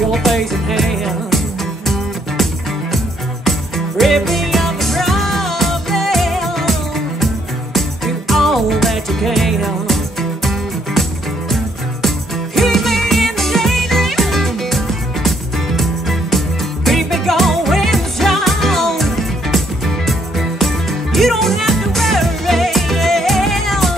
your face and hands.